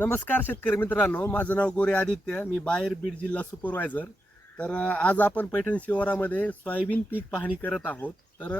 नमस्कार शेतकरी मित्रांनो माझं नाव गोरे आदित्य मी बाहेर बीड जिल्हा सुपरवायझर तर आज आपण पैठण शिवारामध्ये सोयाबीन पीक पाहणी करत आहोत. तर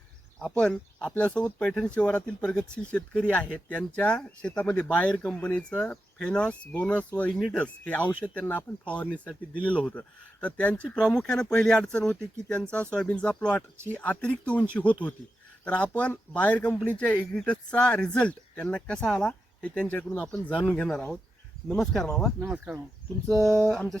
आपण आपल्यासोबत पैठण शिवारातील प्रगतशील शेतकरी आहेत. त्यांच्या शेतामध्ये बायर कंपनीचं फेनॉस बोनस व इग्निटस हे औषध त्यांना आपण फवारणीसाठी दिलेलं होतं. तर त्यांची प्रामुख्यानं पहिली अडचण होती की त्यांचा सोयाबीनचा प्लॉटची अतिरिक्त उंची होत होती. तर आपण बायर कंपनीच्या इग्निटसचा रिझल्ट त्यांना कसा आला? हे त्यांच्याकडून आपण जाणून घेणार आहोत. नमस्कार मामा. नमस्कार तुमचं आमच्या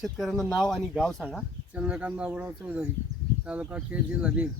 शेतकऱ्यांना नाव आणि गाव सांगा. चंद्रकांत बाबुराव चौधरी तालुका खेड जिल्हा बीड.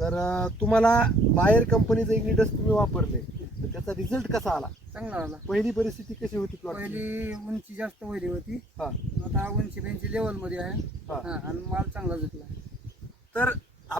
तर तुम्हाला बायर कंपनीचं इग्निटस तुम्ही वापरले तर त्याचा रिझल्ट कसा आला? चांगला आला. पहिली परिस्थिती कशी होती पहिली उंची जास्त वैरी होती. हा. आता उंची बेंची लेवलमध्ये आहे. हा. हा, आणि माल चांगला झुकला.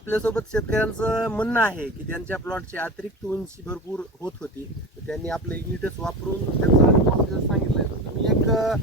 आपल्यासोबत शेतकऱ्यांचं म्हणणं आहे की त्यांच्या प्लॉटची अतिरिक्त उंची भरपूर होत होती. तर त्यांनी आपलं इग्निटस वापरून त्यांचा अनुभव सांगितलं तुम्ही एक हा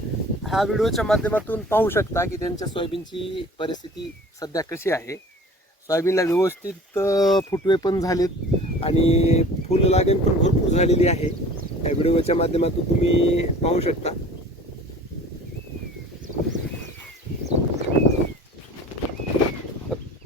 ह्या व्हिडिओच्या माध्यमातून पाहू शकता की त्यांच्या सोयाबीनची परिस्थिती सध्या कशी आहे. सोयाबीनला व्यवस्थित फुटवे पण झालेत आणि फुलं लागेल पण भरपूर झालेली आहे. या व्हिडिओच्या माध्यमातून तुम्ही पाहू शकता.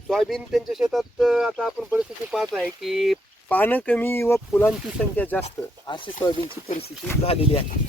सोयाबीन त्यांच्या शेतात अं, आता आपण परिस्थिती पाहत आहे की पानं कमी व फुलांची संख्या जास्त अशी सोयाबीनची परिस्थिती झालेली आहे.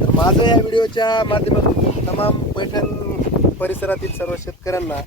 तर माझं या व्हिडिओच्या माध्यमातून तमाम पैठण परिसरातील सर्व शेतकऱ्यांना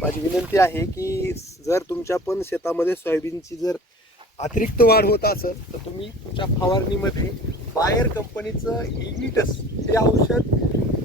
माझी विनंती आहे की जर तुमच्या पण शेतामध्ये सोयाबीनची जर अतिरिक्त वाढ होत असेल तर तुम्ही तुमच्या फवारणीमध्ये बायर कंपनीचं इग्निटस हे औषध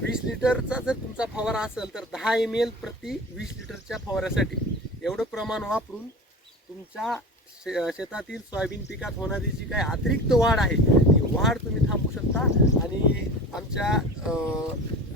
वीस लिटरचा जर तुमचा फवारा असेल तर दहा एम एल प्रति वीस लिटरच्या फवाऱ्यासाठी एवढं प्रमाण वापरून तुमच्या शे- शेतातील सोयाबीन पिकात होणारी जी काही अतिरिक्त वाढ आहे ती वाढ तुम्ही थांबवू शकता. आणि आमच्या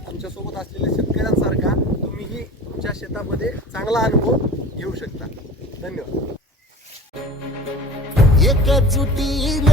आमच्यासोबत असलेल्या शेतकऱ्यांसारखा तुम्हीही तुमच्या शेतामध्ये चांगला अनुभव घेऊ शकता. धन्यवाद. एकजुटीनं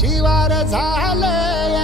शिवार झालं